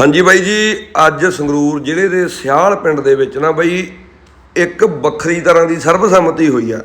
ਹਾਂਜੀ ਬਾਈ ਜੀ, ਅੱਜ ਸੰਗਰੂਰ ਜ਼ਿਲ੍ਹੇ ਦੇ ਸਿਆਲ ਪਿੰਡ ਦੇ ਵਿੱਚ ਨਾ ਬਾਈ ਇੱਕ ਵੱਖਰੀ ਤਰ੍ਹਾਂ ਦੀ ਸਰਬਸੰਮਤੀ ਹੋਈ ਆ।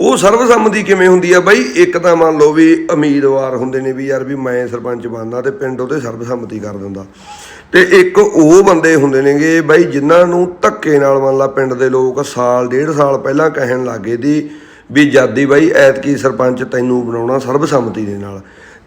ਉਹ ਸਰਬਸੰਮਤੀ ਕਿਵੇਂ ਹੁੰਦੀ ਆ ਬਾਈ? ਇੱਕ ਤਾਂ ਮੰਨ ਲਓ ਵੀ ਉਮੀਦਵਾਰ ਹੁੰਦੇ ਨੇ ਵੀ ਯਾਰ ਵੀ ਮੈਂ ਸਰਪੰਚ ਬਣਦਾ ਤੇ ਪਿੰਡ ਉਹਦੇ ਸਰਬਸੰਮਤੀ ਕਰ ਦਿੰਦਾ। ਤੇ ਇੱਕ ਉਹ ਬੰਦੇ ਹੁੰਦੇ ਨੇਗੇ ਬਾਈ ਜਿਨ੍ਹਾਂ ਨੂੰ ਧੱਕੇ ਨਾਲ ਮੰਨ ਲਾ ਪਿੰਡ ਦੇ ਲੋਕ ਸਾਲ, ਡੇਢ ਸਾਲ ਪਹਿਲਾਂ ਕਹਿਣ ਲੱਗੇ ਦੀ ਵੀ ਜਾਦੀ ਬਾਈ ਐਤਕੀ ਸਰਪੰਚ ਤੈਨੂੰ ਬਣਾਉਣਾ ਸਰਬਸੰਮਤੀ ਦੇ ਨਾਲ।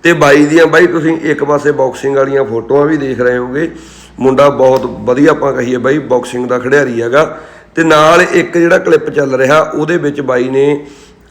ਤੇ ਬਾਈ ਦੀਆਂ ਬਾਈ ਤੁਸੀਂ ਇੱਕ ਪਾਸੇ ਬਾਕਸਿੰਗ ਵਾਲੀਆਂ ਫੋਟੋਆਂ ਵੀ ਦੇਖ ਰਹੇ ਹੋਗੇ। ਮੁੰਡਾ ਬਹੁਤ ਵਧੀਆ ਆਪਾਂ ਕਹੀਏ ਬਾਈ ਬਾਕਸਿੰਗ ਦਾ ਖਿਡਾਰੀ ਹੈਗਾ। ਤੇ ਨਾਲ ਇੱਕ ਜਿਹੜਾ ਕਲਿੱਪ ਚੱਲ ਰਿਹਾ, ਉਹਦੇ ਵਿੱਚ ਬਾਈ ਨੇ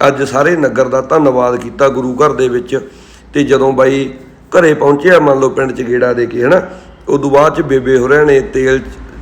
ਅੱਜ ਸਾਰੇ ਨਗਰ ਦਾ ਧੰਨਵਾਦ ਕੀਤਾ ਗੁਰੂ ਘਰ ਦੇ ਵਿੱਚ। ਤੇ ਜਦੋਂ ਬਾਈ ਘਰੇ ਪਹੁੰਚਿਆ, ਮੰਨ ਲਓ ਪਿੰਡ ਚ ਗੇੜਾ ਦੇ ਕੇ, ਹਨਾ, ਉਦੋਂ ਬਾਅਦ ਚ ਬੇਬੇ ਹੋਰਾਂ ਨੇ ਤੇਲ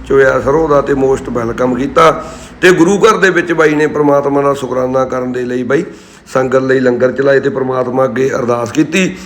ਚੋਇਆ, ਸਰੋਂ ਦਾ ਤੇ ਮੋਸਟ ਵੈਲਕਮ ਕੀਤਾ। ਤੇ ਗੁਰੂ ਘਰ ਦੇ ਵਿੱਚ ਬਾਈ ਨੇ ਪ੍ਰਮਾਤਮਾ ਦਾ ਸ਼ੁਕਰਾਨਾ ਕਰਨ ਦੇ ਲਈ ਬਾਈ ਸੰਗਤ ਲਈ ਲੰਗਰ ਚਲਾਏ ਤੇ ਪ੍ਰਮਾਤਮਾ ਅੱਗੇ ਅਰਦਾਸ ਕੀਤੀ।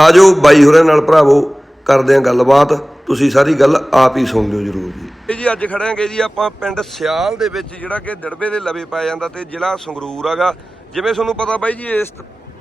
ਆਜੋ ਬਾਈ ਹੋਰਾਂ ਨਾਲ ਭਰਾਵੋ, ਕਰਦੇ ਆਂ ਗੱਲਬਾਤ। ਤੁਸੀਂ ਸਾਰੀ ਗੱਲ ਆਪ ਹੀ ਸੁਣ ਲਿਓ ਜਰੂਰ ਜੀ। ਇਹ ਜੀ ਅੱਜ ਖੜਾਂਗੇ ਜੀ ਆਪਾਂ ਪਿੰਡ ਸਿਆਲ ਦੇ ਵਿੱਚ, ਜਿਹੜਾ ਕਿ ਦੜਬੇ ਦੇ ਲਵੇ ਪਾਇਆ ਜਾਂਦਾ ਤੇ ਜ਼ਿਲ੍ਹਾ ਸੰਗਰੂਰ ਹੈਗਾ। ਜਿਵੇਂ ਤੁਹਾਨੂੰ ਪਤਾ ਬਾਈ ਜੀ, ਇਸ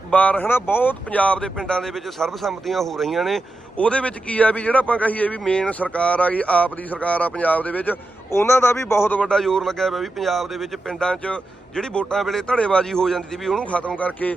ਵਾਰ ਹਨਾ ਬਹੁਤ ਪੰਜਾਬ ਦੇ ਪਿੰਡਾਂ ਦੇ ਵਿੱਚ ਸਰਬਸੰਮਤੀਆਂ ਹੋ ਰਹੀਆਂ ਨੇ। ਉਹਦੇ ਵਿੱਚ ਕੀ ਆ ਵੀ ਜਿਹੜਾ ਆਪਾਂ ਕਹੀਏ ਵੀ ਮੇਨ ਸਰਕਾਰ ਆ ਗਈ, ਆਪ ਦੀ ਸਰਕਾਰ ਆ ਪੰਜਾਬ ਦੇ ਵਿੱਚ, ਉਹਨਾਂ ਦਾ ਵੀ ਬਹੁਤ ਵੱਡਾ ਜ਼ੋਰ ਲੱਗਿਆ ਹੋਇਆ ਵੀ ਪੰਜਾਬ ਦੇ ਵਿੱਚ ਪਿੰਡਾਂ 'ਚ ਜਿਹੜੀ ਵੋਟਾਂ ਵੇਲੇ ਧੜੇਬਾਜ਼ੀ ਹੋ ਜਾਂਦੀ ਸੀ ਵੀ ਉਹਨੂੰ ਖਤਮ ਕਰਕੇ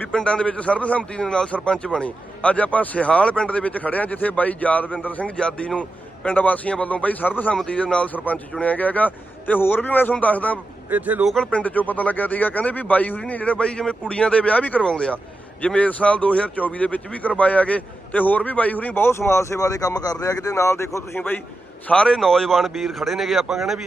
ਵੀ ਪਿੰਡਾਂ ਦੇ ਵਿੱਚ ਸਰਬਸੰਮਤੀ ਦੇ ਨਾਲ ਸਰਪੰਚ ਬਣੇ। ਅੱਜ ਆਪਾਂ ਸਿਹਾਲ ਪਿੰਡ ਦੇ ਵਿੱਚ ਖੜੇ ਹਾਂ, ਜਿੱਥੇ ਬਾਈ ਯਾਦਵਿੰਦਰ ਸਿੰਘ ਜਾਦੀ ਨੂੰ ਪਿੰਡ ਵਾਸੀਆਂ ਵੱਲੋਂ ਬਾਈ ਸਰਬਸੰਮਤੀ ਦੇ ਨਾਲ ਸਰਪੰਚ ਚੁਣਿਆ ਗਿਆ ਹੈਗਾ। ਤੇ ਹੋਰ ਵੀ ਮੈਂ ਤੁਹਾਨੂੰ ਦੱਸਦਾ, ਇੱਥੇ ਲੋਕਲ ਪਿੰਡ ਚੋਂ ਪਤਾ ਲੱਗਿਆ ਸੀਗਾ, ਕਹਿੰਦੇ ਵੀ ਬਾਈ ਹੁਰੀ ਨੇ ਜਿਹੜੇ ਬਾਈ ਜਿਵੇਂ ਕੁੜੀਆਂ ਦੇ ਵਿਆਹ ਵੀ ਕਰਵਾਉਂਦੇ ਆ ਜਿਵੇਂ ਇਸ ਸਾਲ 2024 ਦੇ ਵਿੱਚ ਵੀ ਕਰਵਾਏ ਆਗੇ ਤੇ ਹੋਰ ਵੀ ਬਾਈ ਹੁਰੀ ਬਹੁਤ ਸਮਾਜ ਸੇਵਾ ਦੇ ਕੰਮ ਕਰਦੇ ਆ ਤੇ ਨਾਲ ਦੇਖੋ ਤੁਸੀਂ ਬਾਈ ਸਾਰੇ ਨੌਜਵਾਨ ਵੀਰ ਖੜੇ ਨੇਗੇ ਆਪਾਂ ਕਹਿੰਦੇ ਵੀ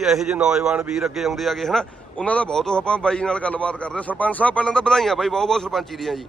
ਇਹੋ ਜਿਹੇ ਨੌਜਵਾਨ ਵੀਰ ਅੱਗੇ ਆਉਂਦੇ ਆਗੇ ਹਨਾ? ਉਹਨਾਂ ਦਾ ਬਹੁਤ ਆਪਾਂ ਬਾਈ ਨਾਲ ਗੱਲਬਾਤ ਕਰਦੇ। ਸਰਪੰਚ ਸਾਹਿਬ ਪਹਿਲਾਂ ਤਾਂ ਵਧਾਈਆਂ ਬਾਈ ਬਹੁਤ ਬਹੁਤ ਸਰਪੰਚੀ ਦੀਆਂ ਜੀ।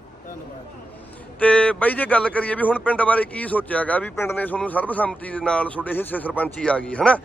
ਤੇ ਬਾਈ ਜੇ ਗੱਲ ਕਰੀਏ ਵੀ ਹੁਣ ਪਿੰਡ ਬਾਰੇ ਕੀ ਸੋਚਿਆਗਾ ਵੀ ਪਿੰਡ ਨੇ ਤੁਹਾਨੂੰ ਸਰਬਸੰਮਤੀ ਦੇ ਨਾਲ ਤੁਹਾਡੇ ਹਿੱਸੇ ਸਰਪੰਚੀ ਆ ਗਈ ਹਨਾ?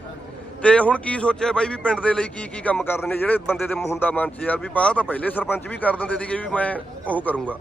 ਤੇ ਹੁਣ ਕੀ ਸੋਚਿਆ ਬਾਈ ਵੀ ਪਿੰਡ ਦੇ ਲਈ ਕੀ ਕੀ ਕੰਮ ਕਰ ਰਹੇ ਨੇ ਜਿਹੜੇ ਬੰਦੇ ਦੇ ਹੁੰਦਾ ਮਨ 'ਚ ਯਾਰ ਵੀ ਬਾਹਰ ਤਾਂ ਪਹਿਲੇ ਸਰਪੰਚ ਵੀ ਕਰ ਦਿੰਦੇ ਸੀਗੇ ਵੀ ਮੈਂ ਉਹ ਕਰੂੰਗਾ।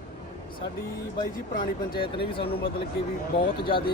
ਸਾਡੀ ਬਾਈ ਜੀ ਪੁਰਾਣੀ ਪੰਚਾਇਤ ਨੇ ਵੀ ਸਾਨੂੰ ਮਤਲਬ ਕਿ ਵੀ ਬਹੁਤ ਜ਼ਿਆਦਾ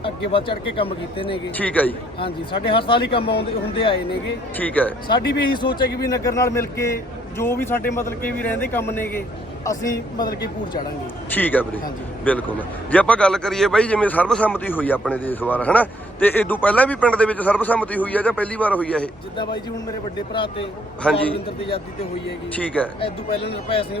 ਅੱਗੇ ਵੱਧ ਚੜ ਕੇ ਕੰਮ ਕੀਤੇ ਨੇਗੇ। ਠੀਕ ਹੈ ਜੀ। ਹਾਂਜੀ ਸਾਡੇ ਹਰ ਸਾਲ ਹੀ ਕੰਮ ਆਉਂਦੇ ਹੁੰਦੇ ਆਏ ਨੇਗੇ। ਠੀਕ ਹੈ ਸਾਡੀ ਵੀ ਇਹੀ ਸੋਚ ਹੈ ਕਿ ਵੀ ਨਗਰ ਨਾਲ ਮਿਲ ਕੇ ਜੋ ਵੀ ਸਾਡੇ ਮਤਲਬ ਕਿ ਵੀ ਰਹਿੰਦੇ ਕੰਮ ਨੇਗੇ ਅਸੀਂ ਮਤਲਬ ਕਿ ਪੂਰ ਚੜਾਂਗੇ। ਠੀਕ ਹੈ ਵੀਰੇ ਹਾਂਜੀ। ਬਿਲਕੁਲ। ਜੇ ਆਪਾਂ ਗੱਲ ਕਰੀਏ ਬਾਈ ਜਿਵੇਂ ਸਰਬਸੰਮਤੀ ਹੋਈ ਆਪਣੇ ਦੇਸ਼ ਵਾਰ ਹਨਾ? ਤੇ ਇਦੋਂ ਪਹਿਲਾਂ ਵੀ ਪਿੰਡ ਦੇ ਵਿੱਚ ਸਰਬਸੰਮਤੀ ਹੋਈ ਆ ਜਾਂ ਪਹਿਲੀ ਵਾਰ ਹੋਈ ਆ ਇਹ? ਜਿੱਦਾਂ ਬਾਈ ਜੀ ਹੁਣ ਮੇਰੇ ਵੱਡੇ ਭਰਾ ਤੇ ਹਾਂਜੀ। ਰਵਿੰਦਰ ਦੀ ਆਜ਼ਾਦੀ ਤੇ ਹੋਈ ਹੈਗੀ। ਠੀਕ ਹੈ। ਐਦੋਂ ਪਹਿਲਾਂ ਨਿਰਭੈ ਸਿੰਘ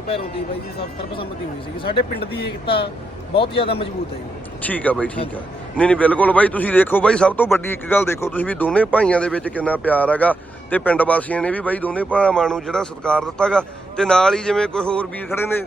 ਭੈਰੋਂ ਦੀ ਬਾਈ ਜੀ ਸਭ ਸਰਬਸੰਮਤੀ ਹੋਈ ਸੀਗੀ। ਸਾਡੇ ਪਿੰਡ ਦੀ ਏਕਤਾ ਬਹੁਤ ਜ਼ਿਆਦਾ ਮਜ਼ਬੂਤ ਹੈ ਜੀ। ਠੀਕ ਆ ਬਾਈ ਠੀਕ ਆ। ਨਹੀਂ ਨਹੀਂ ਬਿਲਕੁਲ ਬਾਈ ਤੁਸੀਂ ਦੇਖੋ ਬਾਈ ਸਭ ਤੋਂ ਵੱਡੀ ਇੱਕ ਗੱਲ ਦੇਖੋ ਤੁਸੀਂ ਵੀ ਦੋਨੇ ਭਾਈਆਂ ਦੇ ਵਿੱਚ ਕਿੰਨਾ ਪਿਆਰ ਹੈਗਾ। ਤੇ ਪਿੰਡ ਵਾਸੀਆਂ ਨੇ ਵੀ ਬਾਈ ਦੋਨੇ ਭਰਾਵਾਂ ਨੂੰ ਜਿਹੜਾ ਸਤਿਕਾਰ ਦਿੱਤਾਗਾ ਤੇ ਨਾਲ ਹੀ ਜਿਵੇਂ ਕੋਈ ਹੋਰ ਵੀਰ ਖੜੇ ਨੇ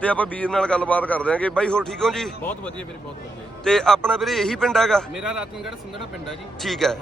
ਤੇ ਆਪਾਂ ਵੀਰ ਨਾਲ ਗੱਲਬਾਤ ਕਰ ਦਿਆਂਗੇ ਬਾਈ ਹੋਰ ਠੀਕ ਹੋ ਜੀ? ਬਹੁਤ ਵਧੀਆ ਵੀਰੇ ਬਹੁਤ ਵਧੀਆ। ਤੇ ਆਪਣਾ ਵੀਰੇ ਇਹੀ ਪਿੰਡ ਹੈਗਾ? ਮੇਰਾ ਰਤਨਗੜ੍ਹ ਸੰਧੜਾ ਪਿੰਡ ਆ ਜੀ। ਠੀਕ ਹੈ।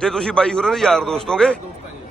ਤੇ ਤੁਸੀਂ ਬਾਈ ਹੋਰਾਂ ਦੇ ਯਾਰ ਦੋਸਤ ਹੋਗੇ?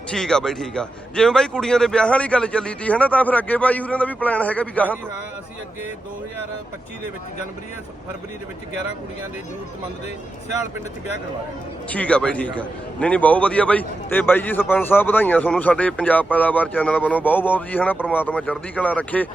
ਠੀਕ ਆ ਬਾਈ ਠੀਕ ਆ। ਜਿਵੇਂ ਬਾਈ ਕੁੜੀਆਂ ਦੇ ਵਿਆਹਾਂ ਵਾਲੀ ਗੱਲ ਚੱਲੀ ਤੀ ਹਨਾ ਤਾਂ ਫਿਰ ਅੱਗੇ ਬਾਈ ਹੋਰਾਂ ਦਾ ਵੀ ਪਲਾਨ ਹੈਗਾ ਵੀ ਗਾਹਾਂ ਹਾਂ ਅਸੀਂ ਅੱਗੇ 2025 ਦੇ ਵਿੱਚ ਜਨਵਰੀ ਜਾਂ ਫਰਵਰੀ ਦੇ ਵਿੱਚ 11 ਕੁੜੀਆਂ ਦੇ ਜ਼ਰੂਰਤਮੰਦ ਦੇ ਸਿਆਲ ਪਿੰਡ 'ਚ ਵਿਆਹ ਕਰਵਾਇਆ ਠੀਕ ਆ ਬਾਈ ਠੀਕ ਆ। ਨਹੀਂ ਨਹੀਂ ਬਹੁਤ ਵਧੀਆ ਬਾਈ। ਤੇ ਬਾਈ ਜੀ ਸਰਪੰਚ ਸਾਹਿਬ ਵਧਾਈਆਂ ਤੁਹਾਨੂੰ ਸਾਡੇ ਪੰਜਾਬ ਪੈਦਾਵਾਰ ਚੈਨਲ ਵੱਲੋਂ ਬਹੁਤ ਬਹੁਤ ਜੀ ਹਨਾ ਪ੍ਰਮਾਤਮਾ ਚੜ੍ਹਦੀ ਕਲਾ ਰੱਖੇ।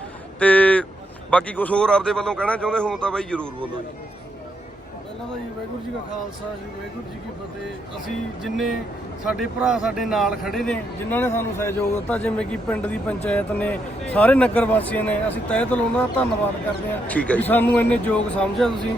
ਤੇ ਬਾਕੀ ਕੁਝ ਹੋਰ ਆਪਦੇ ਵੱਲੋਂ ਕਹਿਣਾ ਚਾਹੁੰਦੇ ਹੋ ਤਾਂ ਬਾਈ ਜਰੂਰ ਬੋਲੋ ਜੀ। ਪਹਿਲਾਂ ਤਾਂ ਜੀ ਵਾਹਿਗੁਰੂ ਜੀ ਕਾ ਖਾਲਸਾ ਜੀ ਵਾਹਿਗੁਰੂ ਜੀ ਕੀ ਫਤਿਹ। ਅਸੀਂ ਜਿੰਨੇ ਸਾਡੇ ਭਰਾ ਸਾਡੇ ਨਾਲ ਖੜੇ ਨੇ ਜਿਨ੍ਹਾਂ ਨੇ ਸਾਨੂੰ ਸਹਿਯੋਗ ਦਿੱਤਾ ਜਿਵੇਂ ਕਿ ਪਿੰਡ ਦੀ ਪੰਚਾਇਤ ਨੇ ਸਾਰੇ ਨਗਰ ਵਾਸੀਆਂ ਨੇ ਅਸੀਂ ਤਹਿ ਦਿਲੋਂ ਉਹਨਾਂ ਦਾ ਧੰਨਵਾਦ ਕਰਦੇ ਹਾਂ ਜੀ। ਸਾਨੂੰ ਇੰਨੇ ਯੋਗ ਸਮਝਿਆ ਤੁਸੀਂ।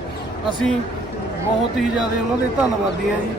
ਅਸੀਂ ਬਹੁਤ ਹੀ ਜ਼ਿਆਦਾ ਉਹਨਾਂ ਦੇ ਧੰਨਵਾਦੀ ਹਾਂ ਜੀ।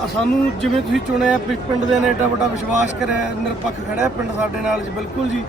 ਆ ਸਾਨੂੰ ਜਿਵੇਂ ਤੁਸੀਂ ਚੁਣਿਆ ਪਿੰਡ ਦੇ ਨੇ ਏਡਾ ਵੱਡਾ ਵਿਸ਼ਵਾਸ ਕਰਿਆ ਨਿਰਪੱਖ ਖੜਿਆ ਪਿੰਡ ਸਾਡੇ ਨਾਲ ਜੀ ਬਿਲਕੁਲ ਜੀ।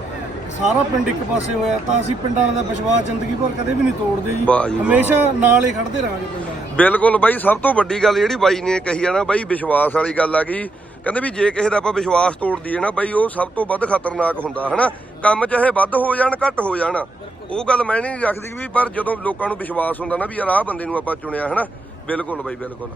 ਸਾਰਾ ਪਿੰਡ ਇੱਕ ਪਾਸੇ ਹੋਇਆ ਤਾਂ ਅਸੀਂ ਪਿੰਡਾਂ ਦਾ ਵਿਸ਼ਵਾਸ ਜ਼ਿੰਦਗੀ ਭਰ ਕਦੇ ਵੀ ਨਹੀਂ ਤੋੜਦੇ ਜੀ। ਵਾਹ ਜੀ ਵਾਹ। ਹਮੇਸ਼ਾ ਨਾਲ ਹੀ ਖੜਦੇ ਰਹਾਂਗੇ ਪਿੰਡਾਂ ਨਾਲ ਬਿਲਕੁਲ ਬਾਈ ਸਭ ਤੋਂ ਵੱਡੀ ਗੱਲ ਜਿਹੜੀ ਬਾਈ ਨੇ ਕਹੀ ਆ ਨਾ ਬਾਈ ਵਿਸ਼ਵਾਸ ਵਾਲੀ ਗੱਲ ਆ ਗਈ। ਕਹਿੰਦੇ ਵੀ ਜੇ ਕਿਸੇ ਦਾ ਆਪਾਂ ਵਿਸ਼ਵਾਸ ਤੋੜ ਦਈਏ ਨਾ ਬਾਈ ਉਹ ਸਭ ਤੋਂ ਵੱਧ ਖਤਰਨਾਕ ਹੁੰਦਾ ਹਨਾ? ਕੰਮ ਚਾਹੇ ਵੱਧ ਹੋ ਜਾਣ ਘੱਟ ਹੋ ਜਾਣ। ਉਹ ਗੱਲ ਮੈਂ ਨਹੀਂ ਰੱਖਦੀ ਵੀ ਪਰ ਜਦੋਂ ਲੋਕਾਂ ਨੂੰ ਵਿਸ਼ਵਾਸ ਹੁੰਦਾ ਨਾ ਵੀ ਯਾਰ ਆਹ ਬੰਦੇ ਨੂੰ ਆਪਾਂ ਚੁਣਿਆ ਹਨਾ? ਬਿਲਕੁਲ ਬਾਈ ਬਿਲਕੁਲ।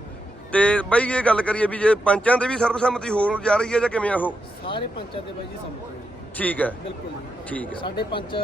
ਤੇ ਬਾਈ ਇਹ ਗੱਲ ਕਰੀਏ ਵੀ ਜੇ ਪੰਚਾਂ ਦੇ ਵੀ ਸਰਬਸੰਮਤੀ ਹੋਣ ਜਾ ਰਹੀ ਹੈ ਜਾਂ ਕਿਵੇਂ ਆ ਉਹ? ਸਾਰੇ ਪੰਚਾਂ ਦੇ ਬਾਈ ਜੀ ਸੰਮਤੀ ਹੋਈ। ਠੀਕ ਹੈ। ਬਿਲਕੁਲ ਜੀ। ਠੀਕ ਹੈ। ਸਾਡੇ ਪੰਚ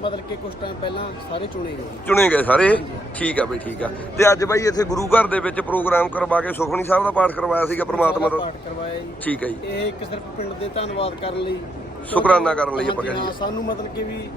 ਮਤਲਬ ਕਿ ਕੁਝ ਟਾਈਮ ਪਹਿਲਾਂ ਸਾਰੇ ਚੁਣੇ ਗਏ। ਚੁਣੇ ਗਏ ਸਾਰੇ? ਠੀਕ ਆ ਬਈ ਠੀਕ ਆ। ਤੇ ਅੱਜ ਬਾਈ ਇੱਥੇ ਗੁਰੂ ਘਰ ਦੇ ਵਿੱਚ ਪ੍ਰੋਗਰਾਮ ਕਰਵਾ ਕੇ ਸੁਖਮਨੀ ਸਾਹਿਬ ਦਾ ਪਾਠ ਕਰਵਾਇਆ ਸੀਗਾ ਪ੍ਰਮਾਤਮਾ ਦਾ? ਪਾਠ ਕਰਵਾਇਆ ਜੀ। ਠੀਕ ਹੈ ਜੀ। ਇਹ ਇੱਕ ਸਿਰਫ ਪਿੰਡ ਦੇ ਧੰਨਵਾਦ ਕਰਨ ਲਈ ਸ਼ੁਕਰਾਨਾ ਕਰਨ ਲਈ ਆਪਾਂ ਹਾਂਜੀ, ਹਾਂ, ਸਾਨੂੰ ਮਤਲਬ ਕਿ ਵੀ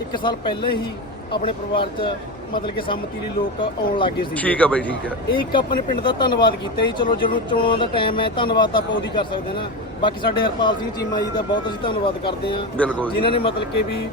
ਇੱਕ ਸਾਲ ਪਹਿਲਾਂ ਹੀ ਆਪਣੇ ਪਰਿਵਾਰ 'ਚ ਮਤਲਬ ਕਿ ਸੰਮਤੀ ਲਈ ਲੋਕ ਆਉਣ ਲੱਗੇ ਸੀ। ਠੀਕ ਆ ਬਈ ਠੀਕ ਆ। ਇਹ ਇੱਕ ਆਪਣੇ ਪਿੰਡ ਦਾ ਧੰਨਵਾਦ ਕੀਤਾ ਜੀ। ਚਲੋ ਜਦੋਂ ਚੋਣਾਂ ਦਾ ਟਾਈਮ ਹੈ ਧੰਨਵਾਦ ਤਾਂ ਆਪਾਂ ਉਹਦੀ ਕਰ ਸਕਦੇ ਨਾ। ਬਾਕੀ ਸਾਡੇ ਹਰਪਾਲ ਸਿੰਘ ਚੀਮਾ ਜੀ ਦਾ ਬਹੁਤ ਅਸੀਂ ਧੰਨਵਾਦ ਕਰਦੇ ਹਾਂ। ਬਿਲਕੁਲ ਜੀ। ਜਿਨ੍ਹਾਂ ਨੇ ਮਤਲਬ ਕਿ ਵੀ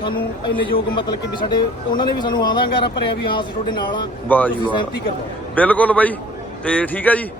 ਸਾਨੂੰ ਇੰਨੇ ਯੋਗ ਮਤਲਬ ਕਿ ਵੀ ਸਾਡੇ ਉਹਨਾਂ ਨੇ ਵੀ ਸਾਨੂੰ ਆਂਦਾਂਗਾਰਾ ਭਰਿਆ ਵੀ ਹਾਂ ਅਸੀਂ ਤੁਹਾਡੇ ਨਾਲ ਆ ਵਾਹ ਜੀ ਤੁਸੀਂ ਵਾਹ। ਸਹਿਮਤੀ ਕਰੋ। ਬਿਲਕੁਲ ਬਾਈ ਤੇ ਠੀਕ ਹੈ ਜੀ।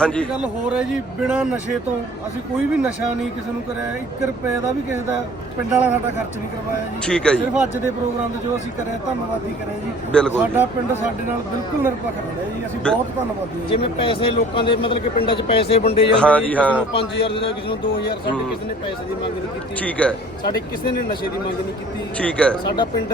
ਹਾਂਜੀ। ਗੱਲ ਹੋਰ ਹੈ ਜੀ ਬਿਨਾ ਨਸ਼ੇ ਤੋਂ ਅਸੀਂ ਕੋਈ ਵੀ ਨਸ਼ਾ ਨਹੀਂ ਕਿਸੇ ਨੂੰ ਕਰਿਆ। 1 ਰੁਪਏ ਦਾ ਵੀ ਕਿਸੇ ਦਾ ਪਿੰਡ ਵਾਲਾ ਸਾਡਾ ਖਰਚ ਨਹੀਂ ਕਰਵਾਇਆ ਜੀ। ਠੀਕ ਹੈ ਜੀ। ਸਿਰਫ ਅੱਜ ਦੇ ਪ੍ਰੋਗਰਾਮ ਤੇ ਜੋ ਅਸੀਂ ਕਰਿਆ ਧੰਨਵਾਦੀ ਕਰਿਆ ਜੀ। ਬਿਲਕੁਲ। ਸਾਡਾ ਪਿੰਡ ਸਾਡੇ ਨਾਲ ਬਿਲਕੁਲ ਨਿਰਪੱਖ ਖੜਾ ਜੀ। ਅਸੀਂ ਬਹੁਤ ਧੰਨਵਾਦੀ ਹਾਂ। ਜਿਵੇਂ ਪੈਸੇ ਲੋਕਾਂ ਦੇ ਮਤਲਬ ਕਿ ਪਿੰਡਾਂ 'ਚ ਪੈਸੇ ਵੰਡੇ ਜਾਂਦੇ ਜੀ, ਕਿਸੇ। ਨੂੰ 5000 ਦਿੰਦਾ ਕਿਸੇ ਨੂੰ 2000 ਸਾਡੇ ਕਿਸੇ ਨੇ ਪੈਸੇ ਦੀ ਮੰਗ ਨਹੀਂ ਕੀਤੀ। ਠੀਕ ਹੈ। ਸਾਡੇ ਕਿਸੇ ਨੇ ਨਸ਼ੇ ਦੀ ਮੰਗ ਨਹੀਂ ਕੀਤੀ। ਠੀਕ ਹੈ। ਸਾਡਾ ਪਿੰਡ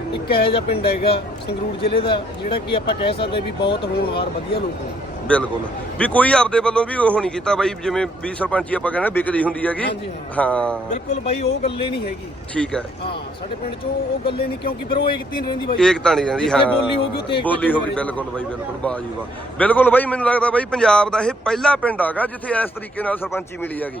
ਇੱਕ ਇਹੋ ਜਿਹਾ ਪਿੰਡ ਹੈਗਾ ਸੰਗਰੂਰ ਜ਼ਿਲ੍ਹੇ ਦਾ ਜਿਹੜਾ ਕਿ ਆਪਾਂ ਕਹਿ ਸਕਦੇ ਵੀ ਬਹੁਤ ਹੋਣਹਾਰ ਵਧੀਆ ਲੋਕ ਨੇ। ਬਿਲਕੁਲ। ਵੀ ਕੋਈ ਆਪਦੇ ਵੱਲੋਂ ਵੀ ਉਹ ਨਹੀਂ ਕੀਤਾ ਬਾਈ ਜਿਵੇਂ ਵੀ ਸਰਪੰਚੀ ਆਪਾਂ ਕਹਿੰਦੇ ਵਿਕਦੀ ਹੁੰਦੀ ਹੈਗੀ। ਹਾਂਜੀ, ਹਾਂ। ਬਿਲਕੁਲ ਬਾਈ ਉਹ ਗੱਲੇ ਨਹੀਂ ਹੈਗੀ। ਠੀਕ ਹੈ। ਹਾਂ ਸਾਡੇ ਪਿੰਡ 'ਚ ਉਹ ਉਹ ਗੱਲੇ ਨਹੀਂ ਕਿਉਂਕਿ ਫਿਰ ਉਹ ਏਕਤੀ ਨਹੀਂ ਰਹਿੰਦੀ ਬਾਈ। ਏਕਤਾ ਨਹੀਂ ਰਹਿੰਦੀ ਹਾਂ। ਬੋਲੀ ਹੋਊਗੀ ਉੱਥੇ ਏਕਤਾ ਬੋਲੀ ਹੋਊਗੀ ਬਿਲਕੁਲ ਬਾਈ ਬਿਲਕੁਲ ਵਾਹ ਜੀ ਵਾਹ। ਬਿਲਕੁਲ ਬਾਈ ਮੈਨੂੰ ਲੱਗਦਾ ਬਾਈ ਪੰਜਾਬ ਦਾ ਇਹ ਪਹਿਲਾ ਪਿੰਡ ਆਗਾ ਜਿੱਥੇ ਇਸ ਤਰੀਕੇ ਨਾਲ ਸਰਪੰਚੀ ਮਿਲੀ ਹੈਗੀ।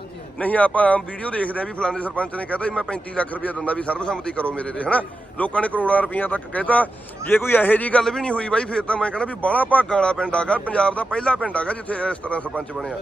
ਨਹੀਂ ਆਪਾਂ ਆਮ ਵੀਡੀਓ ਦੇਖਦੇ ਆ ਵੀ ਫਲਾਣੇ ਸਰਪੰਚ ਨੇ ਕਹਿੰਦਾ ਵੀ ਮੈਂ 35 ਲੱਖ ਰੁਪਏ ਦਿੰਦਾ ਵੀ ਸਰਬਸੰਮਤੀ ਕਰੋ ਮੇਰੇ ਤੇ ਹਨਾ? ਲੋਕਾਂ ਨੇ ਕਰੋੜਾਂ ਰੁਪਈਆ ਤੱਕ ਕਹਿਤਾ। ਜੇ ਕੋਈ ਇਹੋ ਜੀ ਗੱਲ ਵੀ ਨਹੀਂ ਹੋਈ ਬਾਈ ਫਿਰ ਤਾਂ ਮੈਂ ਕਹਿੰਦਾ ਵੀ ਬਾਹਲਾ ਭਾਗਾਂ ਵਾਲਾ ਪਿੰਡ ਆਗਾ ਪੰਜਾਬ ਦਾ ਪਹਿਲਾ ਪਿੰਡ ਆਗਾ ਜਿੱਥੇ ਇਸ ਤਰ੍ਹਾਂ ਸਰਪੰਚ ਬਣਿਆ।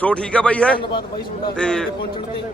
ਸੋ ਠੀਕ ਹੈ? ਬਾਈ ਹੈ ਤੇ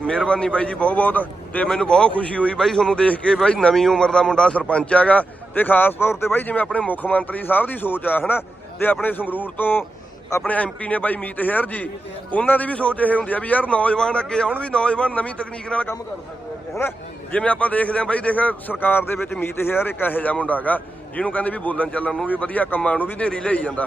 ਮਿਹਰਬਾਨੀ ਬਾਈ ਜੀ ਬਹੁਤ ਬਹੁਤ। ਤੇ ਮੈਨੂੰ ਬਹੁਤ ਖੁਸ਼ੀ ਹੋਈ ਬਾਈ ਤੁਹਾਨੂੰ ਦੇਖ ਕੇ ਬਾਈ ਨਵੀਂ ਉਮਰ ਦਾ ਮੁੰਡਾ ਸਰਪੰਚ ਹੈਗਾ। ਤੇ ਖਾਸ ਤੌਰ ਤੇ ਬਾਈ ਜਿਵੇਂ ਆਪਣੇ ਮੁੱਖ ਮੰਤਰੀ ਸਾਹਿਬ ਦੀ ਸੋਚ ਆ ਹਨਾ? ਤੇ ਆਪਣੇ ਸੰਗਰੂਰ ਤੋਂ ਆਪਣੇ ਐਮਪੀ ਨੇ ਬਾਈ ਮੀਤ ਹੈਰ ਜੀ। ਉਹਨਾਂ ਦੀ ਵੀ ਸੋਚ ਇਹ ਹੁੰਦੀ ਆ ਵੀ ਯਾਰ ਨੌਜਵਾਨ ਅੱਗੇ ਆਉਣ ਵੀ ਨੌਜਵਾਨ ਨਵੀਂ ਤਕਨੀਕ ਨਾਲ ਕੰਮ ਕਰ ਸਕਦੇ ਹੈਗੇ ਹਨਾ? ਜਿਵੇਂ ਆਪਾਂ ਦੇਖਦੇ ਆਂ ਬਾਈ ਦੇਖ ਸਰਕਾਰ ਦੇ ਵਿੱਚ ਮੀਤ ਹੈਰ ਇੱਕ ਇਹੋ ਜਿਹਾ ਮੁੰਡਾ ਹੈਗਾ ਜਿਹਨੂੰ ਕਹਿੰਦੇ ਵੀ ਬੋਲਣ ਚੱਲਣ ਨੂੰ ਵੀ ਵਧੀਆ ਕੰਮਾਂ ਨੂੰ ਵੀ ਨੇਰੀ ਲਈ ਜਾਂਦਾ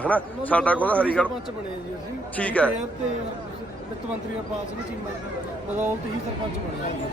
ਹਨਾ? ਸਾਡਾ ਖੁਦ ਹਰੀਗੜ੍ਹ ਸਰਪੰਚ ਬਣੇ ਜੀ ਅਸੀਂ। ਠੀਕ ਹੈ। ਤੇ ਵਿੱਤ ਮੰਤਰੀ ਬਦੌਲਤ ਹੀ ਸਰਪੰਚ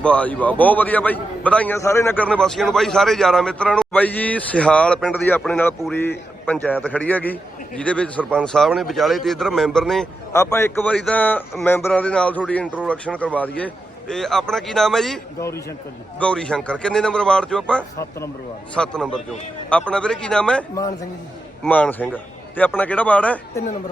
ਵਾਹ ਜੀ ਵਾਹ ਬਹੁਤ ਵਧੀਆ ਬਾਈ। ਵਧਾਈਆਂ ਸਾਰੇ ਨਗਰ ਨਿਵਾਸੀਆਂ ਨੂੰ ਬਾਈ ਸਾਰੇ ਯਾਰਾਂ ਮਿੱਤਰਾਂ ਨੂੰ। ਬਾਈ ਜੀ ਸਿਹਾਲ ਪਿੰਡ ਦੀ ਆਪਣੇ ਨਾਲ ਪੂਰੀ ਪੰਚਾਇਤ ਖੜੀ ਹੈਗੀ ਜਿਹਦੇ ਵਿੱਚ ਸਰਪੰਚ ਸਾਹਿਬ ਨੇ ਵਿਚਾਲੇ ਤੇ ਇਧਰ ਮੈਂਬਰ ਨੇ। ਆਪਾਂ ਇੱਕ ਵਾਰੀ ਤਾਂ ਮੈਂਬਰਾਂ ਦੇ ਨਾਲ ਥੋੜੀ ਇੰਟਰੋਡਕਸ਼ਨ ਕਰਵਾ ਦਈਏ। ਤੇ ਆਪਣਾ ਕੀ ਨਾਮ ਹੈ ਜੀ? ਗੌਰੀ ਸ਼ੰਕਰ ਜੀ। ਗੌਰੀ ਸ਼ੰਕਰ। ਕਿੰਨੇ ਨੰਬਰ ਵਾਰਡ ਚੋਂ ਆਪਾਂ? 7 ਨੰਬਰ ਵਾਰ 7 ਨੰਬਰ ਚੋਂ। ਆਪਣਾ ਵੀਰੇ ਕੀ ਨਾਮ ਹੈ? ਮਾਨ ਸਿੰਘ ਜੀ। ਮਾਨ ਸਿੰਘ। ਤੇ ਆਪਣਾ ਕਿਹੜਾ ਵਾਰਡ ਹੈ? 3 ਨੰਬਰ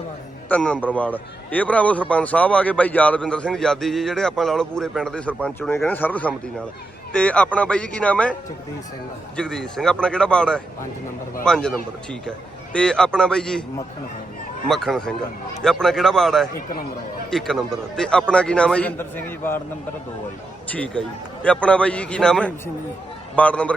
ਵਾਰ ਹੈ ਤਿੰਨ ਨੰਬਰ ਵਾਰਡ। ਇਹ ਭਰਾਵੋ ਸਰਪੰਚ ਸਾਹਿਬ ਆ ਗਏ ਬਾਈ ਯਾਦਵਿੰਦਰ ਸਿੰਘ ਯਾਦੀ ਜੀ ਜਿਹੜੇ ਆਪਾਂ ਲਾ ਲਓ ਪੂਰੇ ਪਿੰਡ ਦੇ ਸਰਪੰਚ ਚੁਣੇ ਗਏ ਨੇ ਸਰਬਸੰਮਤੀ ਨਾਲ। ਤੇ ਆਪਣਾ ਬਾਈ ਜੀ ਕੀ ਨਾਮ ਹੈ? ਜਗਦੀਸ਼ ਸਿੰਘ। ਜਗਦੀਸ਼ ਸਿੰਘ। ਆਪਣਾ ਕਿਹੜਾ ਵਾਰਡ ਹੈ? 5 ਨੰਬਰ ਵਾਰ 5 ਨੰਬਰ। ਠੀਕ ਹੈ। ਤੇ ਆਪਣਾ ਬਾਈ ਜੀ? ਮੱਖਣ ਸਿੰਘ। ਮੱਖਣ ਸਿੰਘ। ਤੇ ਆਪਣਾ ਕਿਹੜਾ ਵਾਰਡ ਹੈ? 1 ਨੰਬਰ ਵਾਰ 1 ਨੰਬਰ। ਤੇ ਆਪਣਾ ਕੀ ਨਾਮ ਹੈ ਜੀ? ਸੁਰਿੰਦਰ ਸਿੰਘ ਜੀ ਵਾਰਡ ਨੰਬਰ 2 ਹੈ ਜੀ। ਠੀਕ ਹੈ ਜੀ। ਤੇ ਆਪਣਾ ਬਾਈ ਜੀ ਕੀ ਨਾਮ ਹੈ? ਸਿੰਘ ਜੀ। ਵਾਰਡ ਨੰਬਰ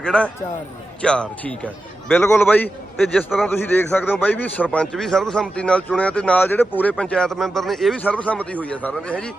ਕਿਹੜਾ 4 ਜੀ। 4 ਠੀਕ ਹੈ। ਬਿਲਕੁਲ ਬਾਈ ਤੇ ਜਿਸ ਤਰ੍ਹਾਂ ਤੁਸੀਂ ਦੇਖ ਸਕਦੇ ਹੋ ਬਾਈ ਵੀ ਸਰਪੰਚ ਵੀ ਸਰਬਸੰਮਤੀ ਨਾਲ ਚੁਣਿਆ ਤੇ ਨਾਲ ਜਿਹੜੇ ਪੂਰੇ ਪੰਚਾਇਤ ਮੈਂਬਰ ਨੇ ਇਹ ਵੀ ਸਰਬਸੰਮਤੀ ਹੋਈ ਹੈ ਸਾਰਿਆਂ ਦੇ ਹੈ ਜੀ?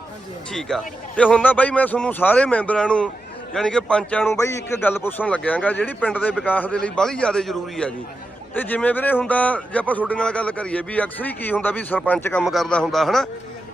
ਠੀਕ ਆ। ਤੇ ਹੁਣ ਨਾ ਬਾਈ ਮੈਂ ਤੁਹਾਨੂੰ ਸਾਰੇ ਮੈਂਬਰਾਂ ਨੂੰ ਯਾਨੀ ਕਿ ਪੰਚਾਂ ਨੂੰ ਬਾਈ ਇੱਕ ਗੱਲ ਪੁੱਛਣ ਲੱਗਿਆਗਾ ਜਿਹੜੀ ਪਿੰਡ ਦੇ ਵਿਕਾਸ ਦੇ ਲਈ ਬਾਹਲੀ ਜ਼ਿਆਦਾ ਜ਼ਰੂਰੀ ਹੈਗੀ। ਤੇ ਜਿਵੇਂ ਵੀਰੇ ਹੁੰਦਾ ਜੇ ਆਪਾਂ ਤੁਹਾਡੇ ਨਾਲ ਗੱਲ ਕਰੀਏ ਵੀ ਅਕਸਰ ਹੀ ਕੀ ਹੁੰਦਾ ਵੀ ਸਰਪੰਚ ਕੰਮ ਕਰਦਾ ਹੁੰਦਾ ਹਨਾ?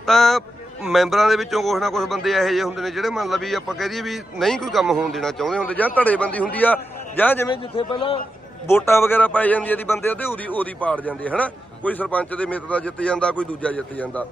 ਤਾਂ ਮੈਂਬਰਾਂ ਦੇ ਵਿੱਚੋਂ ਕੁਛ ਨਾ ਕੁਛ ਬੰਦੇ ਇਹੋ ਜਿਹੇ ਹੁੰਦੇ ਨੇ ਜਿਹੜੇ ਮੰਨ ਲਾ ਵੀ ਆਪਾਂ ਕਹਿ ਦਈਏ ਵੀ ਨਹੀਂ ਕੋਈ ਕੰਮ ਹੋਣ ਦੇਣਾ ਚਾਹੁੰਦੇ ਹੁੰਦੇ ਜਾਂ ਧੜੇਬੰਦੀ ਹੁੰਦੀ ਆ ਜਾਂ ਜਿਵੇਂ ਜਿੱਥੇ ਪਹਿਲਾਂ ਵੋਟਾਂ ਵਗੈਰਾ ਪਾਈ ਜਾਂਦੀਆਂ ਦੀ ਬੰਦੇ ਉਹਦੀ ਉਹਦੀ ਪਾੜ ਜਾਂਦੇ ਹਨਾ? ਕੋਈ ਸਰਪੰਚ ਦੇ ਮਿੱਤ ਦਾ ਜਿੱਤ ਜਾਂਦਾ ਕੋਈ ਦੂਜਾ ਜਿੱਤ ਜਾਂਦਾ।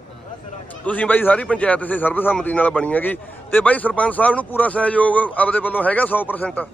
ਤੁਸੀਂ ਬਾਈ ਸਾਰੀ ਪੰਚਾਇਤ ਇਸੇ ਸਰਬਸੰਮਤੀ ਨਾਲ ਬਣੀ ਹੈਗੀ ਤੇ ਬਾਈ ਸਰਪੰਚ ਸਾਹਿਬ ਨੂੰ ਪੂਰਾ ਸਹਿਯੋਗ ਆਪਦੇ ਵੱਲੋਂ ਹੈਗਾ 100%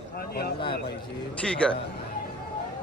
ਠੀਕ ਹੈ।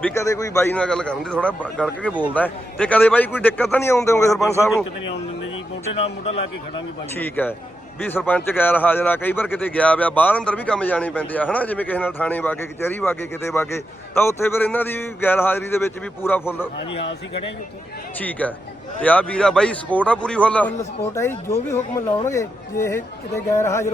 ਵੀ ਕਦੇ ਕੋਈ ਬਾਈ ਨਾਲ ਗੱਲ ਕਰਨ ਦੀ ਥੋੜਾ ਗੜਕ ਕੇ ਬੋਲਦਾ ਹੈ ਤੇ ਕਦੇ ਬਾਈ ਕੋਈ ਦਿੱਕਤ ਤਾਂ ਨਹੀਂ ਆਉਣ ਦੇਵੋਗੇ ਸਰਪੰਚ ਸਾਹਿਬ ਨੂੰ? ਕਿਤੇ ਨਹੀਂ ਆਉਣ ਦਿੰਦੇ ਜੀ ਮੋਢੇ ਨਾਲ ਮੋਢਾ ਲਾ ਕੇ ਖੜਾਂਗੇ ਬਾਈ। ਠੀਕ ਹੈ। ਵੀ ਸਰਪੰਚ ਗੈਰ ਹਾਜ਼ਰ ਆ ਕਈ ਵਾਰ ਕਿਤੇ ਗਿਆ ਵਿਆ ਬਾਹਰ ਅੰਦਰ ਵੀ ਕੰਮ ਜਾਣੇ ਪੈਂਦੇ ਆ ਹਨਾ? ਜਿਵੇਂ ਕਿਸੇ ਨਾਲ ਥਾਣੇ ਵਾਗੇ ਕਚਹਿਰੀ ਵਾਗੇ ਕਿਤੇ ਵਾਗੇ ਤਾਂ ਉੱਥੇ ਫਿਰ ਇਹਨਾਂ ਦੀ ਗੈਰ ਹਾਜ਼ਰੀ ਦੇ ਵਿੱਚ ਵੀ ਪੂਰਾ ਫੁੱਲ ਹਾਂਜੀ ਹਾਂ ਅਸੀਂ ਖੜੇ ਹਾਂ ਜੀ ਉੱਥੇ। ਠੀਕ ਹੈ। ਤੇ ਆ ਵੀਰਾ ਬਾਈ ਸਪੋਰਟ ਆ ਪੂਰੀ ਫੁੱਲ? ਫੁੱਲ ਸਪੋਰਟ ਹੈ ਜੀ ਜੋ ਵੀ ਹੁਕਮ ਲਾਉਣਗੇ ਜੇ ਇਹ ਕਿਤੇ ਗੈਰ ਹਾਜ਼ਰ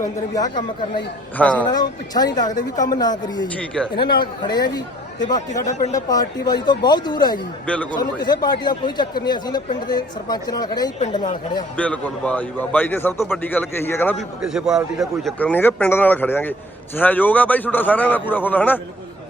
ਹੁੰਦੇ ਨੇ ਵੀ ਆਹ ਕੰਮ ਕਰਨਾ ਜੀ ਅਸੀਂ ਇਹਨਾਂ ਦਾ ਪਿੱਛਾ ਨਹੀਂ ਤਾਕਦੇ ਵੀ ਕੰਮ ਨਾ ਕਰੀਏ ਜੀ। ਠੀਕ ਹੈ। ਇਹਨਾਂ ਨਾਲ ਖੜੇ ਆ ਜੀ ਤੇ ਬਾਕੀ ਸਾਡਾ ਪਿੰਡ ਪਾਰਟੀ ਬਾਜੀ ਤੋਂ ਬਹੁਤ ਦੂਰ ਹੈ ਜੀ ਬਿਲਕੁਲ ਸਾਨੂੰ ਕਿਸੇ ਪਾਰਟੀ ਦਾ ਕੋਈ ਚੱਕਰ ਨਹੀਂ ਅਸੀਂ ਨਾ ਪਿੰਡ ਦੇ ਸਰਪੰਚ ਨਾਲ ਖੜੇ ਆ ਜੀ ਪਿੰਡ ਨਾਲ ਖੜੇ ਆ। ਬਿਲਕੁਲ ਵਾਹ ਜੀ ਵਾਹ। ਬਾਈ ਨੇ ਸਭ ਤੋਂ ਵੱਡੀ ਗੱਲ ਕਹੀ ਹੈ ਕਹਿੰਦਾ ਵੀ ਕਿਸੇ ਪਾਰਟੀ ਦਾ ਕੋਈ ਚੱਕਰ ਨਹੀਂ ਹੈਗਾ ਪਿੰਡ ਨਾਲ ਖੜਿਆਂਗੇ ਸਹਿਯੋਗ ਆ ਬਾਈ ਤੁਹਾਡਾ ਸਾਰਿਆਂ ਦਾ ਪੂਰਾ ਫੁੱਲ ਹਨਾ?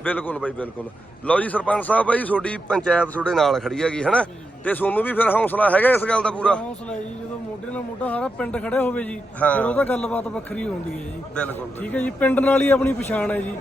ਬਿਲਕੁਲ ਬਾਈ ਬਿਲਕੁਲ। ਲਓ ਜੀ ਸਰਪੰਚ ਸਾਹਿਬ ਬਾਈ ਤੁਹਾਡੀ ਪੰਚਾਇਤ ਤੁਹਾਡੇ ਨਾਲ ਖੜੀ ਹੈਗੀ ਹਨਾ? ਤੇ ਤੁਹਾਨੂੰ ਵੀ ਫਿਰ ਹੌਸਲਾ ਹੈਗਾ ਇਸ ਗੱਲ ਦਾ ਪੂਰਾ? ਹੌਸਲਾ ਹੈ ਜੀ ਜਦੋਂ ਮੋਢੇ ਨਾਲ ਮੋਢਾ ਸਾਰਾ ਪਿੰਡ ਖੜਿਆ ਹੋਵੇ ਜੀ। ਫਿਰ ਉਹਦਾ ਗੱਲਬਾਤ ਵੱਖਰੀ ਹੁੰਦੀ ਹੈ ਜੀ। ਬਿਲਕੁਲ। ਠੀਕ ਹੈ ਜੀ ਪਿੰਡ ਨਾਲ ਹੀ ਆਪਣੀ ਪਛਾਣ ਹੈ ਜੀ।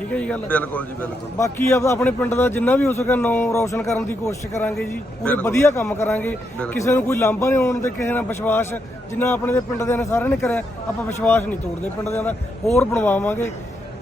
ਠੀਕ ਹੈ ਜੀ ਗੱਲ? ਬਿਲਕੁਲ ਜੀ ਬਿਲਕੁਲ। ਬਾਕੀ ਆਪ- ਆਪਣੇ ਪਿੰਡ ਦਾ ਜਿੰਨਾ ਵੀ ਹੋ ਸਕੇ ਨਾਂ ਰੌਸ਼ਨ ਕਰਨ ਦੀ ਕੋਸ਼ਿਸ਼ ਕਰਾਂਗੇ ਜੀ ਪੂਰੇ ਵਧੀਆ ਕੰਮ ਕਰਾਂਗੇ। ਕਿਸੇ ਨੂੰ ਕੋਈ ਲਾਂਭਾ ਨਹੀਂ ਆਉਣ ਦੇ ਕਿਸੇ ਨਾਲ ਵਿਸ਼ਵਾਸ ਜਿੰਨਾ ਆਪਣੇ ਦੇ ਪਿੰਡ ਦੇ ਨੇ ਸਾਰਿਆਂ ਨੇ ਕਰਿਆ ਆਪਾਂ ਵਿਸ਼ਵਾਸ ਨਹੀਂ ਤੋੜਦੇ ਪਿੰਡ ਦੇ ਦਾ ਹੋਰ ਬਣਵਾਵਾਂਗੇ।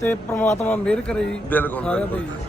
ਤੇ ਪ੍ਰਮਾਤਮਾ ਮਿਹਰ ਕਰੇ ਜੀ। ਬਿਲਕੁਲ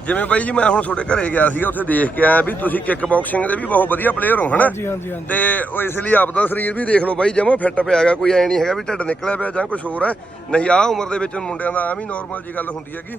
ਜਿਵੇਂ ਬਾਈ ਜੀ ਮੈਂ ਹੁਣ ਤੁਹਾਡੇ ਘਰੇ ਗਿਆ ਸੀਗਾ ਉੱਥੇ ਦੇਖ ਕੇ ਆਇਆ ਵੀ ਤੁਸੀਂ ਕਿੱਕ ਬਾਕਸਿੰਗ ਦੇ ਵੀ ਬਹੁਤ ਵਧੀਆ ਪਲੇਅਰ ਹੋ ਹਨਾ? ਹਾਂਜੀ ਹਾਂਜੀ ਹਾਂਜੀ। ਤੇ ਉਹ ਇਸ ਲਈ ਆਪਦਾ ਸਰੀਰ ਵੀ ਦੇਖ ਲਓ ਬਾਈ ਜਮਾ ਫਿੱਟ ਪਿਆ ਹੈਗਾ ਕੋਈ ਐ ਨਹੀਂ ਹੈਗਾ ਵੀ ਢਿੱਡ ਨਿਕਲਿਆ ਪਿਆ ਜਾਂ ਕੁਝ ਹੋਰ ਹੈ। ਨਹੀਂ ਆਹ ਉਮਰ ਦੇ ਵਿੱਚ ਮੁੰਡਿਆਂ ਦਾ ਆਮ ਹੀ ਨਾਰਮਲ ਜੀ ਗੱਲ ਹੁੰਦੀ ਹੈਗੀ।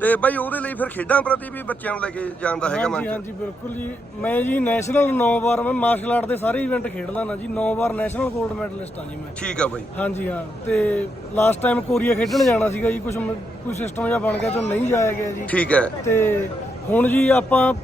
ਤੇ ਬਾਈ ਉਹਦੇ ਲਈ ਫਿਰ ਖੇਡਾਂ ਪ੍ਰਤੀ ਵੀ ਬੱਚਿਆਂ ਨੂੰ ਲੈ ਕੇ ਜਾਣ ਦਾ ਹੈਗਾ ਹਾਂਜੀ ਹਾਂਜੀ ਬਿਲਕੁਲ ਜੀ। ਮੈਂ ਜੀ ਨੈਸ਼ਨਲ 9 ਵਾਰ ਮੈਂ ਮਾਰਸ਼ਲ ਆਰਟ ਦੇ ਸਾਰੇ ਇਵੈਂਟ ਖੇਡਦਾ ਨਾ ਜੀ। 9 ਵਾਰ ਨੈਸ਼ਨਲ 골ਡ ਮੈਡਲਿਸਟ ਆ ਜੀ ਮੈਂ। ਠੀਕ ਆ ਬਾਈ। ਹਾਂਜੀ ਹਾਂ। ਤੇ ਲਾਸਟ ਟਾਈਮ ਕੋਰੀਆ ਖੇਡਣ ਜਾਣਾ ਸੀਗਾ ਜੀ ਕੁਝ ਕੋਈ ਸਿਸਟਮ ਜਿਹਾ ਬਣ ਗਿਆ ਜੋ ਨਹੀਂ ਜਾਇਆ ਗਿਆ ਜੀ। ਠੀਕ ਹੈ। ਤੇ ਹੁਣ ਜੀ ਆਪਾਂ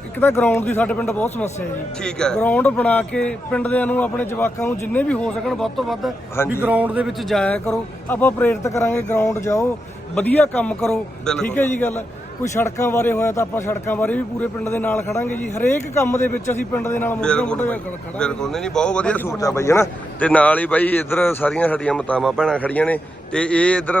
ਇੱਕ ਤਾਂ ਗਰਾਊਂਡ ਦੀ ਸਾਡੇ ਪਿੰਡ ਬਹੁਤ ਸਮੱਸਿਆ ਹੈ ਜੀ। ਠੀਕ ਹੈ। ਗਰਾਊਂਡ ਬਣਾ ਕੇ ਪਿੰਡ ਦਿਆਂ ਨੂੰ ਆਪਣੇ ਜਵਾਕਾਂ ਨੂੰ ਜਿੰਨੇ ਵੀ ਹੋ ਸਕਣ ਵੱਧ ਤੋਂ ਵੱਧ। ਵੀ ਗਰਾਊਂਡ ਦੇ ਵਿੱਚ ਜਾਇਆ ਕਰੋ। ਆਪਾਂ ਪ੍ਰੇਰਿਤ ਕਰਾਂਗੇ ਗਰਾਊਂਡ ਜਾਓ। ਵਧੀਆ ਕੰਮ ਕਰੋ। ਠੀਕ ਹੈ ਜੀ ਗੱਲ। ਕੋਈ ਸੜਕਾਂ ਬਾਰੇ ਹੋਇਆ ਤਾਂ ਆਪਾਂ ਸੜਕਾਂ ਬਾਰੇ ਵੀ ਪੂਰੇ ਪਿੰਡ ਦੇ ਨਾਲ ਖੜਾਂਗੇ ਜੀ। ਹਰੇਕ ਕੰਮ ਦੇ ਵਿੱਚ ਅਸੀਂ ਪਿੰਡ ਦੇ ਨਾਲ ਮੋਢੇ ਮੋਢੇ ਖੜਾਂਗੇ। ਬਿਲਕੁਲ। ਨਹੀਂ ਬਹੁਤ ਵਧੀਆ ਸੋਚ ਆ ਬਾਈ ਹਨਾ? ਤੇ ਨਾਲ ਹੀ ਬਾਈ ਇੱਧਰ ਸਾਰੀਆਂ ਸਾਡੀਆਂ ਮਤਾਵਾਂ ਭੈਣਾਂ ਖੜੀਆਂ ਨੇ। ਤੇ ਇਹ ਇੱਧਰ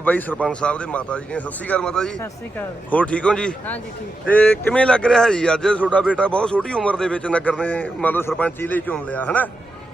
ਬਾਈ ਸਰਪੰਚ ਸਾਹਿਬ ਦੇ ਮਾਤਾ ਜੀ ਨੇ। ਸਤਿ ਸ਼੍ਰੀ ਅਕਾਲ ਮਾਤਾ ਜੀ। ਸਤਿ ਸ਼੍ਰੀ ਅਕਾਲ। ਹੋਰ ਠੀਕ ਹੋ ਜੀ? ਹਾਂਜੀ ਠੀਕ। ਤੇ ਕਿਵੇਂ ਲੱਗ ਰਿਹਾ ਜੀ ਅੱਜ? ਤੁਹਾਡਾ ਬੇਟਾ ਬਹੁਤ ਛੋਟੀ ਉਮਰ ਦੇ ਵਿੱਚ ਨਗਰ ਨੇ ਮੰਨ ਲਓ ਸਰਪੰਚੀ ਲਈ ਚੁਣ ਲਿਆ ਹਨਾ?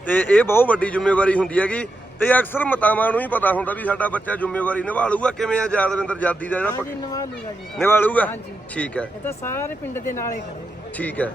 ਤੇ ਇਹ ਬਹੁਤ ਵੱਡੀ ਜ਼ਿੰਮੇਵਾਰੀ ਹੁੰਦੀ ਹੈਗੀ। ਤੇ ਅਕਸਰ ਮਤਾਵਾਂ ਨੂੰ ਹੀ ਪਤਾ ਹੁੰਦਾ ਵੀ ਸਾਡਾ ਬੱਚਾ ਜ਼ਿੰਮੇਵਾਰੀ ਨਿਭਾ ਲੂਗਾ ਕਿਵੇਂ ਆ ਯਾਦਵਿੰਦਰ ਜਾਦੀ ਦਾ ਜਿਹੜਾ ਹਾਂਜੀ ਜੀ। ਨਿਭਾ ਲੂਗਾ ਹਾਂਜੀ। ਠੀਕ ਹੈ। ਇਹ ਤਾਂ ਸਾਰੇ ਪਿੰਡ ਦੇ ਨਾਲ ਹੀ ਖੜੇ। ਠੀਕ ਹੈ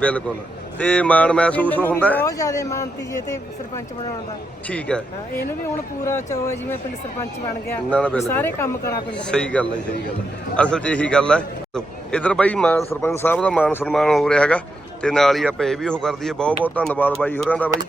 ਬਿਲਕੁਲ। ਤੇ ਮਾਣ ਮਹਿਸੂਸ ਹੁੰਦਾ ਹੈ? ਬਹੁਤ ਜ਼ਿਆਦਾ ਮਾਨਤੀ ਜੀ ਤੇ ਸਰਪੰਚ ਬਣਾਉਣ ਦਾ। ਠੀਕ ਹੈ। ਹਾਂ, ਇਹਨੂੰ ਵੀ ਹੁਣ ਪੂਰਾ ਚਾਹੋ ਹੈ ਜਿਵੇਂ ਪਿੰਡ ਸਰਪੰਚ ਬਣ ਗਿਆ। ਨਾ, ਬਿਲਕੁਲ। ਸਾਰੇ ਕੰਮ ਕਰਾਂ ਪਿੰਡ ਦੇ। ਸਹੀ ਗੱਲ ਹੈ ਸਹੀ ਗੱਲ ਹੈ। ਅਸਲ 'ਚ ਇਹੀ ਗੱਲ ਹੈ। ਇਧਰ ਬਾਈ ਮਾਨ ਸਰਪੰਚ ਸਾਹਿਬ ਦਾ ਮਾਨ ਸਨਮਾਨ ਹੋ ਰਿਹਾ ਹੈਗਾ। ਤੇ ਨਾਲ ਹੀ ਆਪਾਂ ਇਹ ਵੀ ਉਹ ਕਰ ਦਈਏ ਬਹੁਤ ਬਹੁਤ ਧੰਨਵਾਦ ਬਾਈ ਹੋਰਾਂ ਦਾ ਬਾਈ।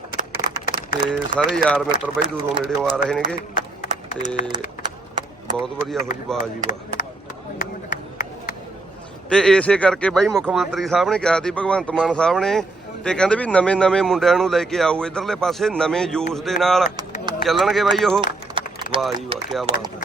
ਤੇ ਸਾਰੇ ਯਾਰ ਮਿੱਤਰ ਬਾਈ ਦੂਰੋਂ ਨੇੜੇੋਂ ਆ ਰਹੇ ਨੇਗੇ ਤੇ ਬਹੁਤ ਵਧੀਆ ਹੋ ਜੀ ਵਾਹ ਜੀ ਵਾਹ ਤੇ ਇਸੇ ਕਰਕੇ ਬਾਈ ਮੁੱਖ ਮੰਤਰੀ ਸਾਹਿਬ ਨੇ ਕਿਹਾ ਸੀ, ਭਗਵੰਤ ਮਾਨ ਸਾਹਿਬ ਨੇ ਤੇ ਕਹਿੰਦੇ ਵੀ ਨਵੇਂ ਨਵੇਂ ਮੁੰਡਿਆਂ ਨੂੰ ਲੈ ਕੇ ਆਓ, ਇਧਰਲੇ ਪਾਸੇ ਨਵੇਂ ਜੋਸ਼ ਦੇ ਨਾਲ ਚੱਲਣਗੇ ਬਾਈ ਉਹ। ਵਾਹ ਜੀ ਵਾਹ ਕੀ ਬਾਤ ਹੈ।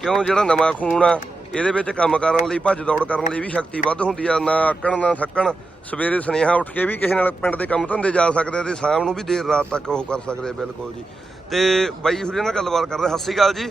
ਕਿਉਂ ਜਿਹੜਾ ਨਵਾਂ ਖੂਨ ਆ ਇਹਦੇ ਵਿੱਚ ਕੰਮ ਕਰਨ ਲਈ ਭੱਜ ਦੌੜ ਕਰਨ ਲਈ ਵੀ ਸ਼ਕਤੀ ਵੱਧ ਹੁੰਦੀ ਆ। ਨਾ ਆਕਣ ਨਾ ਥੱਕਣ। ਸਵੇਰੇ ਸੁਨੇਹਾ ਉੱਠ ਕੇ ਵੀ ਕਿਸੇ ਨਾਲ ਪਿੰਡ ਦੇ ਕੰਮ ਧੰਦੇ ਜਾ ਸਕਦੇ ਤੇ ਸ਼ਾਮ ਨੂੰ ਵੀ ਦੇਰ ਰਾਤ ਤੱਕ ਉਹ ਕਰ ਸਕਦੇ ਬਿਲਕੁਲ ਜੀ। ਤੇ ਬਾਈ ਹੁਰੇ ਨਾਲ ਗੱਲਬਾਤ ਕਰਦੇ ਸਤਿ ਸ਼੍ਰੀ ਅਕਾਲ ਜੀ।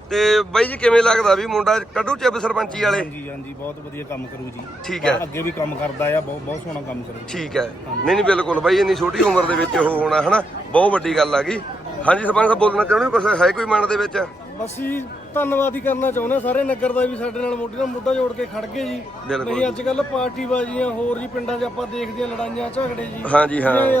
ਤੇ ਬਾਈ ਜੀ ਕਿਵੇਂ ਲੱਗਦਾ ਵੀ ਮੁੰਡਾ ਕੱਢੂ ਚਿੱਬ ਸਰਪੰਚੀ ਵਾਲੇ? ਜੀ ਹਾਂਜੀ ਬਹੁਤ ਵਧੀਆ ਕੰਮ ਕਰੂ ਜੀ। ਠੀਕ ਹੈ। ਅੱਗੇ ਵੀ ਕੰਮ ਕਰਦਾ ਆ ਬਹੁਤ ਬਹੁਤ ਸੋਹਣਾ ਕੰਮ ਕਰੂ ਠੀਕ ਹੈ। ਨਹੀਂ ਨਹੀਂ ਬਿਲਕੁਲ ਬਾਈ ਇੰਨੀ ਛੋਟੀ ਉਮਰ ਦੇ ਵਿੱਚ ਉਹ ਹੋਣਾ ਹਨਾ? ਬਹੁਤ ਵੱਡੀ ਗੱਲ ਆ ਗਈ। ਹਾਂਜੀ ਸਰਪੰਚ ਸਾਹਿਬ ਬੋਲਣਾ ਚਾਹੁੰਦੇ ਹੋ ਹੈ ਕੋਈ ਮਨ ਦੇ ਵਿੱਚ? ਬਸ ਜੀ ਧੰਨਵਾਦ ਹੀ ਕਰਨਾ ਚਾਹੁੰਦੇ ਹਾਂ। ਸਾਰੇ ਨਗਰ ਦਾ ਵੀ ਸਾਡੇ ਨਾਲ ਮੋਢੇ ਨਾਲ ਮੋਢਾ ਜੋੜ ਕੇ ਖੜ ਗਏ ਜੀ। ਬਿਲਕੁਲ ਨਹੀਂ ਅੱਜ ਕੱਲ ਪਾਰਟੀ ਬਾਜ਼ੀਆਂ ਹੋਰ ਜੀ ਪਿੰਡਾਂ 'ਚ ਆਪਾਂ ਦੇਖਦੇ ਹਾਂ ਲੜਾਈਆਂ ਝਗੜੇ ਜੀ। ਹਾਂਜੀ ਹਾਂ। ਇਹ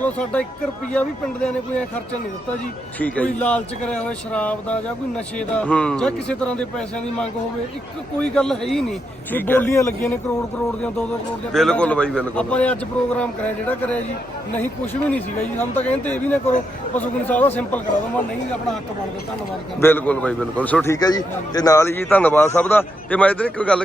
ਲੋ ਸਾਡਾ 1 ਰੁਪਿਆ ਵੀ ਪਿੰਡ ਦੇ ਨੇ ਕੋਈ ਐ ਖਰਚਾ ਨਹੀਂ ਦਿੱਤਾ ਜੀ। ਕੋਈ ਲਾਲਚ ਕਰਿਆ ਹੋਇਆ ਸ਼ਰਾਬ ਦਾ ਜਾਂ ਕੋਈ ਨਸ਼ੇ ਦਾ ਜਾਂ ਕਿਸੇ ਤਰ੍ਹਾਂ ਦੇ ਪੈਸਿਆਂ ਦੀ ਮੰਗ ਹੋਵੇ ਇੱਕ ਕੋਈ ਗੱਲ ਹੈ ਹੀ ਨਹੀਂ। ਕਿ ਬੋਲੀਆਂ ਲੱਗੀਆਂ ਨੇ ਕਰੋੜ ਕਰੋੜ ਦੀਆਂ 2-2 ਕਰੋੜ ਦੀਆਂ ਬਿਲਕੁਲ ਬਾਈ ਬਿਲਕੁਲ। ਆਪਾਂ ਨੇ ਅੱਜ ਪ੍ਰੋਗਰਾਮ ਕਰਿਆ ਜਿਹੜਾ ਕਰਿਆ ਜੀ ਨਹੀਂ ਕੁਝ ਵੀ ਨਹੀਂ ਸੀਗਾ ਜੀ। ਸਾਨੂੰ ਤਾਂ ਕਹਿੰਦੇ ਇਹ ਵੀ ਨਾ ਕਰੋ ਪਸ਼ੂ ਸਾਹਿਬ ਦਾ ਸਿੰਪਲ ਕਰਾ ਦੋ ਮੈਂ ਨਹੀਂ ਆਪਣਾ ਹੱਕ ਬਣਦਾ ਧੰਨਵਾਦ ਕਰ ਬਿਲਕੁਲ ਬਾਈ ਬਿਲਕੁਲ। ਸੋ ਠੀਕ ਹੈ ਜੀ ਤੇ ਨਾਲ ਹੀ ਜੀ ਧੰਨਵਾਦ ਸਭ ਦਾ। ਤੇ ਮੈਂ ਇਧਰ ਇੱਕ ਗੱਲ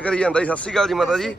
ਕਰੀ ਜਾਂਦਾ ਜੀ ਸਤਿ ਸ਼੍ਰੀ ਅਕਾਲ ਜੀ ਮਾਤਾ ਜੀ।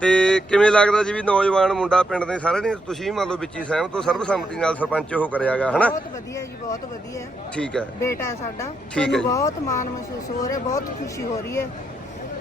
ਤੇ ਕਿਵੇਂ ਲੱਗਦਾ ਜੀ ਵੀ ਨੌਜਵਾਨ ਮੁੰਡਾ ਪਿੰਡ ਦੇ ਸਾਰੇ ਨੇ ਤੁਸੀਂ ਮੰਨ ਲਓ ਵਿੱਚ ਸਹਿਮਤ ਹੋ ਸਰਬਸੰਮਤੀ ਨਾਲ ਸਰਪੰਚ ਉਹ ਕਰਿਆਗਾ ਹਨਾ? ਬਹੁਤ ਵਧੀਆ ਜੀ ਬਹੁਤ ਵਧੀਆ। ਠੀਕ ਹੈ। ਬੇਟਾ ਸਾਡਾ ਠੀਕ ਹੈ ਸਾਨੂੰ। ਬਹੁਤ ਮਾਣ ਮਹਿਸੂਸ ਹੋ ਰਿਹਾ ਬਹੁਤ ਖੁਸ਼ੀ ਹੋ ਰਹੀ ਹੈ।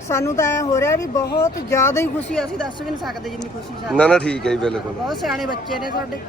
ਸਾਨੂੰ ਤਾਂ ਐ ਹੋ ਰਿਹਾ ਵੀ ਬਹੁਤ ਜ਼ਿਆਦਾ ਹੀ ਖੁਸ਼ੀ ਅਸੀਂ ਦੱਸ ਵੀ ਨਹੀਂ ਸਕਦੇ ਜਿੰਨੀ ਖੁਸ਼ੀ ਸਾਨੂੰ ਨਾ ਨਾ ਠੀਕ ਹੈ ਜੀ ਬਿਲਕੁਲ। ਬਹੁਤ ਸਿਆਣੇ ਬੱਚੇ ਨੇ ਸਾਡੇ।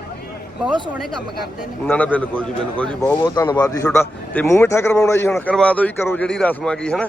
ਬਹੁਤ ਸੋਹਣੇ ਕੰਮ ਕਰਦੇ ਨੇ। ਨਾ ਨਾ, ਬਿਲਕੁਲ ਜੀ ਬਿਲਕੁਲ ਜੀ, ਬਹੁਤ ਬਹੁਤ ਧੰਨਵਾਦ ਜੀ ਤੁਹਾਡਾ। ਤੇ ਮੂੰਹ ਮਿੱਠਾ ਕਰਵਾਉਣਾ ਜੀ ਹੁਣ, ਕਰਵਾ ਦਿਓ ਜੀ, ਕਰੋ ਜਿਹੜੀ ਰਸਮ ਆ ਗਈ, ਹਨਾ?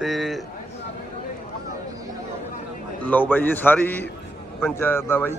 ਤੇ ਲਓ ਬਾਈ ਜੀ, ਸਾਰੀ ਪੰਚਾਇਤ ਦਾ ਬਾਈ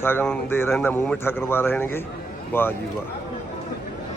ਸਗਨ ਦੇ ਰਹੇ ਨੇ, ਮੂੰਹ ਮਿੱਠਾ ਕਰਵਾ ਰਹੇ ਨੇਗੇ। ਵਾਹ ਜੀ ਵਾਹ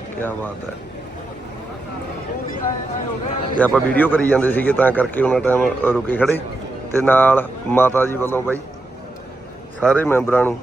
ਕੀ ਬਾਤ ਹੈ। ਤੇ ਆਪਾਂ ਵੀਡੀਓ ਕਰੀ ਜਾਂਦੇ ਸੀਗੇ, ਤਾਂ ਕਰਕੇ ਉਹਨਾਂ ਟਾਈਮ ਰੁਕੇ ਖੜੇ। ਤੇ ਨਾਲ ਮਾਤਾ ਜੀ ਵੱਲੋਂ ਬਾਈ, ਸਾਰੇ ਮੈਂਬਰਾਂ ਨੂੰ